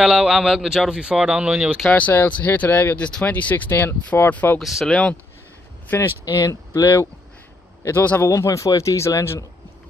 Hello and welcome to Joe Duffy Ford Online News Car Sales. Here today we have this 2016 Ford Focus Saloon, finished in blue. It does have a 1.5 diesel engine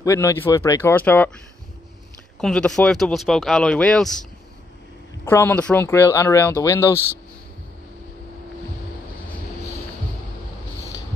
with 95 brake horsepower. Comes with the 5 double spoke alloy wheels, chrome on the front grille and around the windows.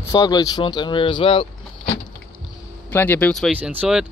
Fog lights front and rear as well. Plenty of boot space inside.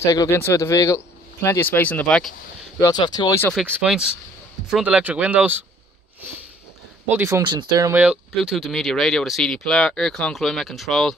Take a look inside the vehicle plenty of space in the back. We also have two ISOFIX points, front electric windows, multifunction steering wheel, Bluetooth to media radio with a CD player, aircon climate control,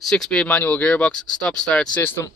6-speed manual gearbox, stop-start system,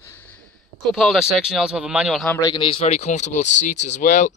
cup holder section, you also have a manual handbrake and these very comfortable seats as well.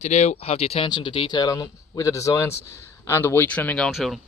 They do have the attention to detail on them with the designs and the white trimming going through them.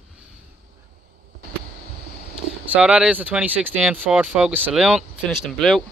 So that is the 2016 Ford Focus Saloon, finished in blue.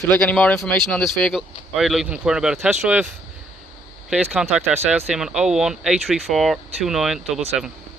If you'd like any more information on this vehicle or you'd like to inquire about a test drive, please contact our sales team on 01 834 2977.